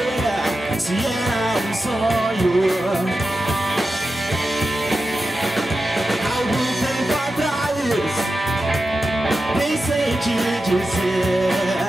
saber se era um sonho Algum tempo atrás Pensei te dizer.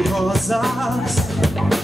Rosa's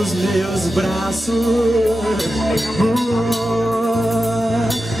nos meus braços.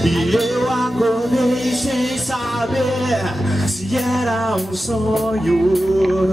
E eu acordei sem saber se era um sonho.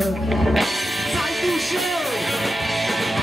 Sai do chão,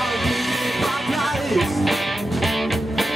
alguém pra trás.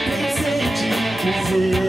Pensei te dizer